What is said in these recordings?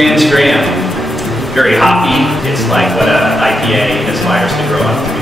Man's Dram. Very hoppy. It's like what an IPA aspires to grow up to be.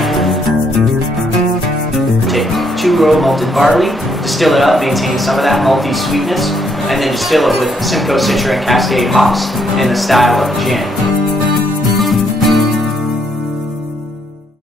Take two row malted barley, distill it up, maintain some of that malty sweetness, and then distill it with Simcoe Citra and Cascade hops in the style of gin.